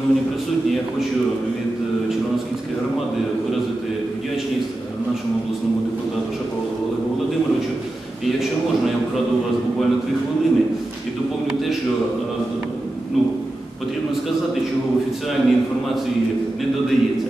Шановні присутні, я хочу від е, Червоноскільської громади виразити вдячність е, нашому обласному депутату Шаповалу Олегу Володимировичу. І якщо можна, я вкраду у вас буквально три хвилини і доповню те, що е, ну, потрібно сказати, чого в офіціальній інформації не додається.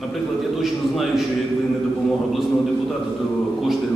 Наприклад, я точно знаю, що якби не допомога обласного депутата, то кошти,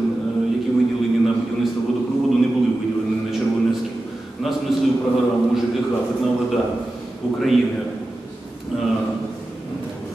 які виділені на будівництво водопроводу, не були виділені на Червоний Скіл. Нас внесли в програму ЖКХ «Питна вода України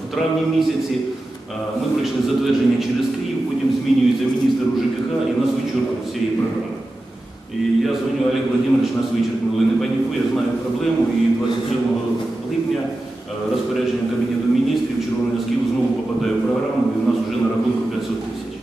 в травні місяці. Е, Ми пройшли затвердження через Київ, потім змінюється міністр у ЖКХ і нас вичерпують з цієї програми. І я дзвоню Олег Володимирович, нас вичерпнули. Не панікуй, я знаю проблему. І 27 липня е, розпорядженням Кабінету міністрів Червоний Оскіл знову попадає в програму, і в нас вже на рахунку 500 тисяч.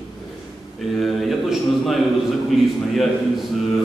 Е, Я точно знаю закулісно, я із е,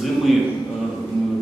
зими е,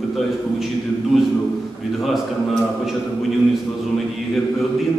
питаюсь отримати дозвіл від ГАСКа на початок будівництва зони дії ГРП-1.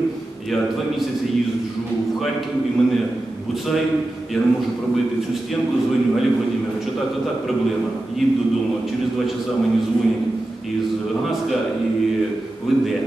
Я два місяці їжджу в Харків і мене буцають, я не можу пробити цю стінку, дзвоню, Олег Владимирович, отак, отак проблема. Їдь додому, через два часа мені дзвонять із ГАСКа і ви де?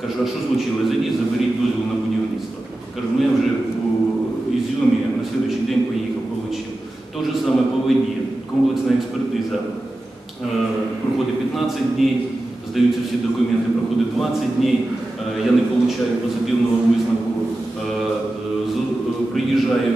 Кажу, а що случилось? Зайдіть, заберіть дозвіл на будівництво. Кажу, ну я вже у Ізюмі на слідуючий день поїхав, отримав. То же саме по воді. Комплексна експертиза е, проходить 15 днів, здаються всі документи, проходить 20 днів. Е, я не отримую позитивного висновку. Е, е, приїжджаю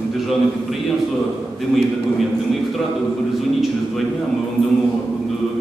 в державне підприємство, де мої документи. Ми їх втратили, перезвоніть через два дні, ми вам дамо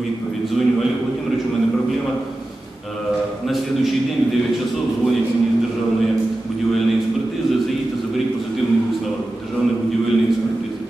відповідь. Дзвоню Олег Володимирович, у мене проблема. На слідуючий день в 9 часов дзвонять мені з державної будівельної експертизи, заїдьте, заберіть позитивний висновок державної будівельної експертизи.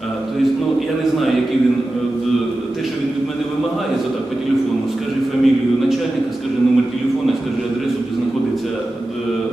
Тобто, ну, я не знаю, який він, те, що він це так по телефону, скажи фамілію начальника, скажи номер телефону, скажи адресу, де знаходиться е, е,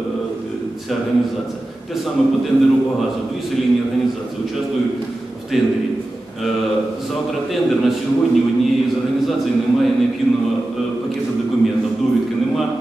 ця організація. Те саме по тендеру по газу. Дві солідні організації участвують в тендері. Е, Завтра тендер на сьогодні однієї з організацій немає необхідного пакету документів, довідки нема.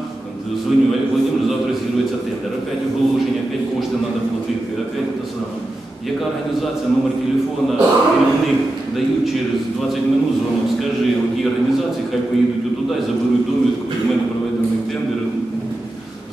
Дзвоню, Володимир, завтра зірветься тендер. Опять оголошення, опять кошти треба платити, опять те саме. Яка організація, номер телефона, керівник дають через 20 минут дзвонок, скажи одній організації, хай поїдуть туди і заберуть довідку, і в мене проведений тендер,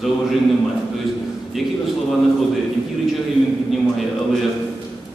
зауважень немає. Тобто, які він слова знаходить, які речаги він піднімає, але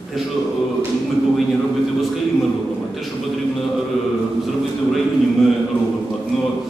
те, що е, ми повинні робити в Оскалі, ми робимо. Те, що потрібно е, зробити в районі, ми робимо. Но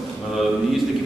е, є такі